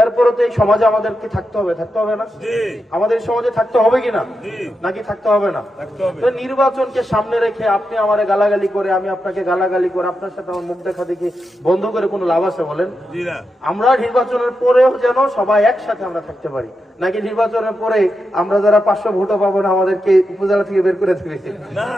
এরপরে তো এই সমাজে আমাদেরকে থাকতে হবে? থাকতে হবে না? আমাদের সমাজে থাকতে হবে কিনা নাকি থাকতে হবে না? তো নির্বাচনকে সামনে রেখে আপনি আমারে গালাগালি করে আমি আপনাকে গালাগালি করে আপনার সাথে আমার মুখ দেখা দেখি বন্ধ করে কোনো লাভ আছে বলেন? আমরা নির্বাচনের পরেও যেন সবাই একসাথে আমরা থাকতে পারি। নাকি নির্বাচনের পরে আমরা যারা পাঁচশো ভোটও পাবো না আমাদেরকে উপজেলা থেকে বের করে দেবে? না।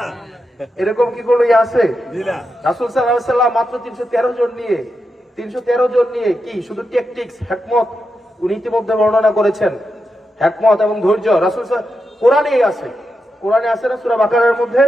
এরকম কি কোনো ইয়ে আছে? রাসুল সাল্লাহ মাত্র তিনশো তেরো জন নিয়ে তিনশো তেরো জন নিয়ে কি শুধু টেকটিক্স, হ্যাকমত? উনি ইতিমধ্যে বর্ণনা করেছেন। হ্যাকমত এবং ধৈর্য, রাসুল কোরআনেই আছে। কোরআনে আছে না সুরা বাকারের মধ্যে?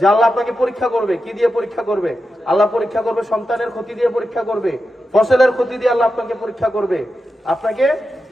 যে আল্লাহ আপনাকে পরীক্ষা করবে, কি দিয়ে পরীক্ষা করবে? আল্লাহ পরীক্ষা করবে সন্তানের ক্ষতি দিয়ে পরীক্ষা করবে। ফসলের ক্ষতি দিয়ে আল্লাহ আপনাকে পরীক্ষা করবে। আপনাকে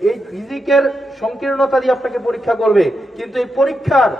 এই ফিজিকের সংকীর্ণতা দিয়ে আপনাকে পরীক্ষা করবে। কিন্তু এই পরীক্ষার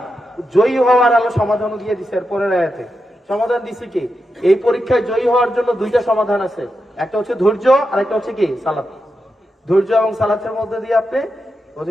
জয়ী হওয়ার আল্লাহ সমাধানও দিয়ে দিচ্ছে এর পরের আয়াতে। সমাধান দিছে কি? এই পরীক্ষায় জয়ী হওয়ার জন্য দুইটা সমাধান আছে। একটা হচ্ছে ধৈর্য আর একটা হচ্ছে কি? সালাত। ধৈর্য এবং সালাতের মধ্যে দিয়ে আপনি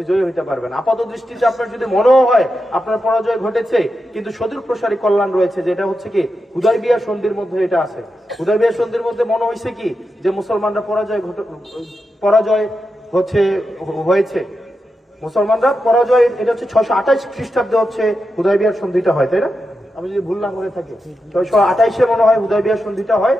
জয়ী হইতে পারবেন। আপাত দৃষ্টিতে আপনার যদি মনেও হয়, আপনার পরাজয় ঘটেছে, কিন্তু সদূর প্রসারী কল্যাণ রয়েছে, যেটা হচ্ছে কি? হুদয় বিয়া সন্ধির মধ্যে এটা আছে। হুদয় বিয়া সন্ধির মধ্যে মনে হয়েছে কি? যে মুসলমানরা পরাজয় ঘট, পরাজয় হচ্ছে, হয়েছে। মুসলমানরা পরাজয়, এটা হচ্ছে ছশো আঠাইশ খ্রিস্টাব্দে হচ্ছে হুদয় বিহার সন্ধিটা হয়, তাই না? আমি যদি ভুল না করে থাকি। ছয়শো আঠাইশে মনে হয় হুদয় বিহার সন্ধিটা হয়।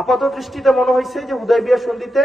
আপাত দৃষ্টিতে মনে হয়েছে যে হুদয় বিহার সন্ধিতে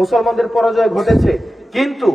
মুসলমানদের পরাজয় ঘটেছে। কিন্তু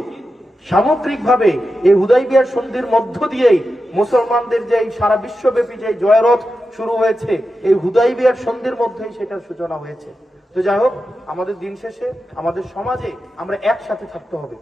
সামগ্রিকভাবে এই হুদয় বিহার সন্ধির মধ্য দিয়েই মুসলমানদের যে সারা বিশ্বব্যাপী যে জয়রথ শুরু হয়েছে, এই হুদয় বিহার সন্ধির মধ্যেই সেটার সূচনা হয়েছে। তো যাই হোক, আমাদের দিন শেষে, আমাদের সমাজে আমরা একসাথে থাকতে হবে।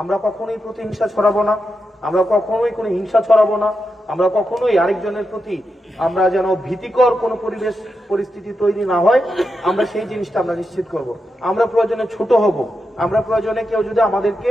আমরা কখনোই প্রতিহিংসা ছড়াবো না, আমরা কখনোই কোনো হিংসা ছড়াবো না, আমরা কখনোই আরেকজনের প্রতি আমরা যেন ভীতিকর কোনো পরিবেশ, পরিস্থিতি তৈরি না হয়, আমরা সেই জিনিসটা আমরা নিশ্চিত করব। আমরা প্রয়োজনে ছোট হব, আমরা প্রয়োজনে কেউ যদি আমাদেরকে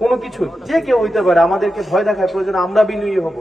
কোনো কিছু, যে কেউ হইতে পারে, আমাদেরকে ভয় দেখায়, প্রয়োজনে আমরা বিনয়ী হব।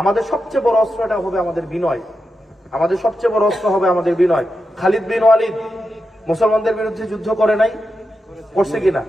আমাদের সবচেয়ে বড় অস্ত্রটা হবে আমাদের বিনয়। আমাদের সবচেয়ে বড় অস্ত্র হবে আমাদের বিনয়। খালিদ বিন ওয়ালিদ, মুসলমানদের বিরুদ্ধে যুদ্ধ করে নাই করছে কিনা?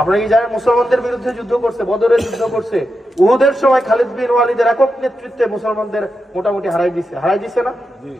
আপনারা কি জানেন মুসলমানদের বিরুদ্ধে যুদ্ধ করছে বদরের যুদ্ধ করছে? উহুদের সময় খালিদ বিন ওয়ালিদের একক নেতৃত্বে মুসলমানদের মোটামুটি হারাই দিছে। হারাই দিছে না?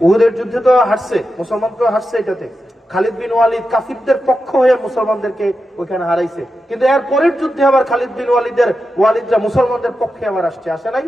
উহুদের যুদ্ধে তো হারছে মুসলমান তো হারছে এটাতে। খালিদ বিন ওয়ালিদ কাফিরদের পক্ষ হয়ে মুসলমানদেরকে ওইখানে হারাইছে। কিন্তু এর পরের যুদ্ধে আবার খালিদ বিন ওয়ালিদের ওয়ালিদরা মুসলমানদের পক্ষে আবার আসছে। আসে নাই?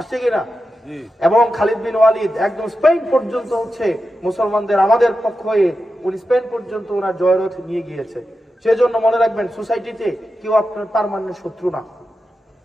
আসছে কিনা জি। এবং খালিদ বিন ওয়ালিদ একদম স্পেন পর্যন্ত হচ্ছে মুসলমানদের আমাদের পক্ষ হয়ে উনি স্পেন পর্যন্ত ওনার জয়রথ নিয়ে গিয়েছে। সেজন্য মনে রাখবেন সোসাইটিতে কেউ আপনার পারমানেন্ট শত্রু না।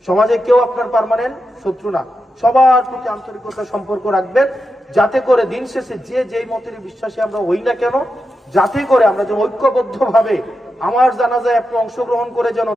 সমাজে কেউ আপনার পারমানেন্ট শত্রু না। সবার প্রতি আন্তরিকতা, সম্পর্ক রাখবেন, যাতে করে দিন শেষে যে যেই মতের বিশ্বাসে আমরা হই না কেন, যাতে করে আমরা যে ঐক্যবদ্ধভাবে আমার জানাজায় আপনি অংশগ্রহণ করে যেন